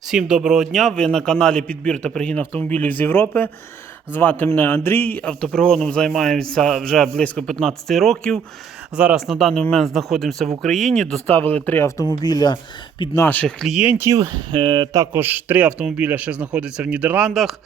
Всім доброго дня! Ви на каналі Підбір та пригін автомобілів з Європи. Звати мене Андрій. Автопригоном займаємося вже близько 15 років. Зараз на даний момент знаходимося в Україні. Доставили три автомобіля під наших клієнтів. Е, Також три автомобіля ще знаходяться в Нідерландах.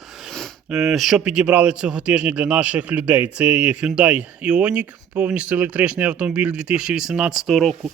Е, Що підібрали цього тижня для наших людей? Це є Hyundai Ioniq, повністю електричний автомобіль 2018 року.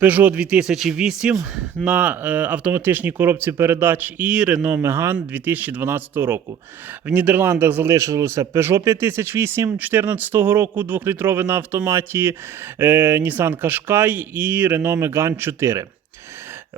Peugeot 2008 на е, автоматичній коробці передач і Renault Megane 2012 року. В Нідерландах залишилося Peugeot 5008 2014 року, 2-літровий на автоматі, е, Nissan Qashqai і Renault Megane 4.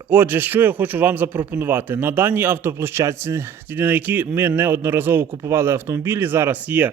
Отже, що я хочу вам запропонувати. На даній автоплощадці, на якій ми неодноразово купували автомобілі, зараз є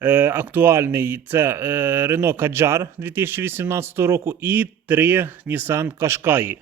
е, актуальний це е, Renault Kadjar 2018 року і три Nissan Qashqai.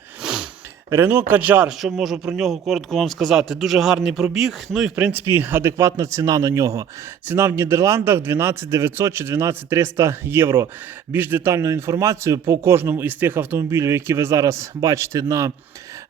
Renault Kadjar, що можу про нього коротко вам сказати, дуже гарний пробіг, ну і в принципі адекватна ціна на нього. Ціна в Нідерландах 12 900 чи 12 300 євро. Більш детальну інформацію по кожному із тих автомобілів, які ви зараз бачите на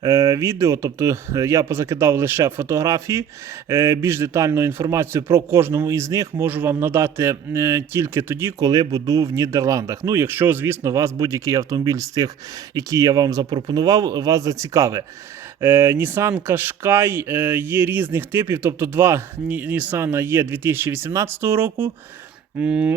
е, відео. Тобто е, я позакидав лише фотографії. Е, більш детальну інформацію про кожному із них можу вам надати е, тільки тоді, коли буду в Нідерландах. Ну, якщо, звісно, вас будь-який автомобіль з тих, які я вам запропонував, вас зацікавить. Е, Nissan Qashqai е, є різних типів, тобто два Nissan є 2018 року.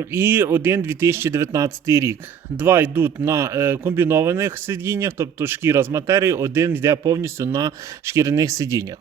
І один 2019 рік. Два йдуть на е, комбінованих сидіннях, тобто шкіра з матерії, один йде повністю на шкіряних сидіннях.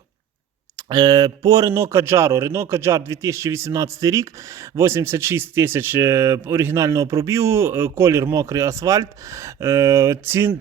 Е, По Renault Kadjar. Renault Kadjar 2018 рік, 86 тисяч е, оригінального пробігу, е, колір мокрий асфальт.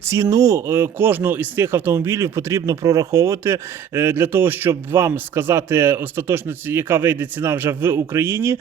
Ціну кожного із цих автомобілів потрібно прораховувати для того, щоб вам сказати остаточно, яка вийде ціна вже в Україні.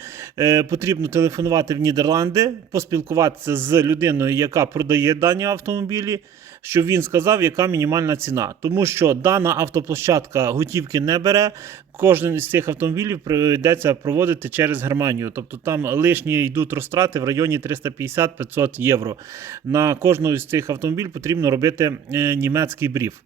Потрібно телефонувати в Нідерланди, поспілкуватися з людиною, яка продає дані автомобілі щоб він сказав, яка мінімальна ціна. Тому що дана автоплощадка готівки не бере. Кожен із цих автомобілів прийдеться проводити через Германію. Тобто там лишні йдуть розтрати в районі 350-500 євро. На кожного із цих автомобілів потрібно робити е, німецький бриф.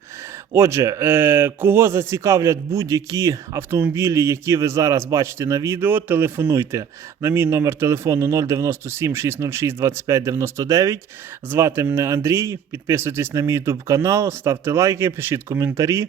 Отже, е, кого зацікавлять будь-які автомобілі, які ви зараз бачите на відео, телефонуйте на мій номер телефону 097 606 25 99. Звати мене Андрій. Підписуйтесь на мій YouTube канал, ставте лайки, пишіть коментарі.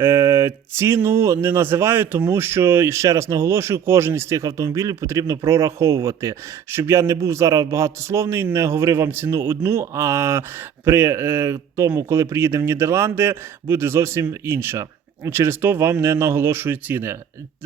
Е, ціну не називаю, тому що ще раз наголошую, кожен із цих автомобілів потрібно прораховувати. Щоб я не був зараз багатословний, не говорив вам ціну одну, а при е, тому, коли приїдемо в Нідерланди, буде зовсім інша. Через то вам не наголошую ціни.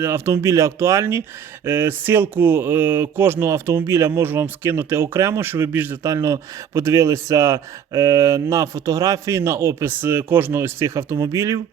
Автомобілі актуальні. Е, Ссылку е, кожного автомобіля можу вам скинути окремо, щоб ви більш детально подивилися е, на фотографії, на опис кожного з цих автомобілів.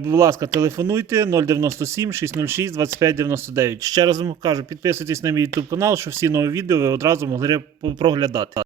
Будь ласка, телефонуйте 097 606 25 99. Ще раз вам кажу, підписуйтесь на мій YouTube канал, щоб всі нові відео ви одразу могли проглядати.